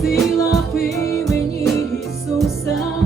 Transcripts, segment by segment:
сила імені Ісуса,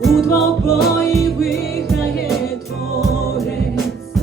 у двобої виграє творець,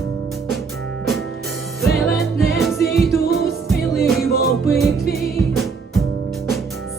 велетнем зійду сміливо в битві,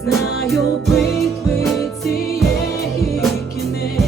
знаю битви цієї кінець.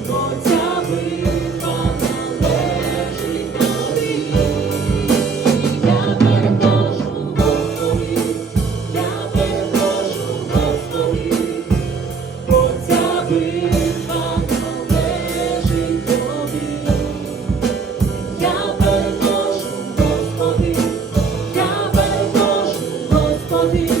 holy.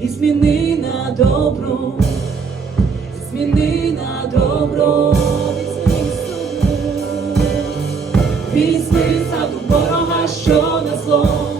і зміни на добро, зміни на добро, візьми саду ворога, що на зло,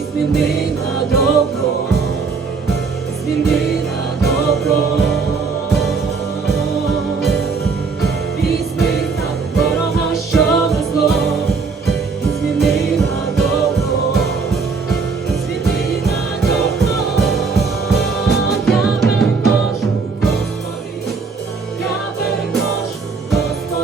і зміни на добро, зміни на добро.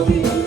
You.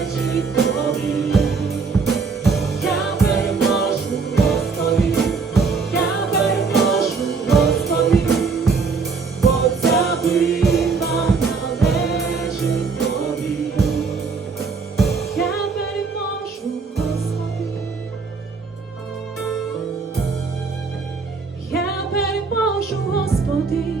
можу, Господи.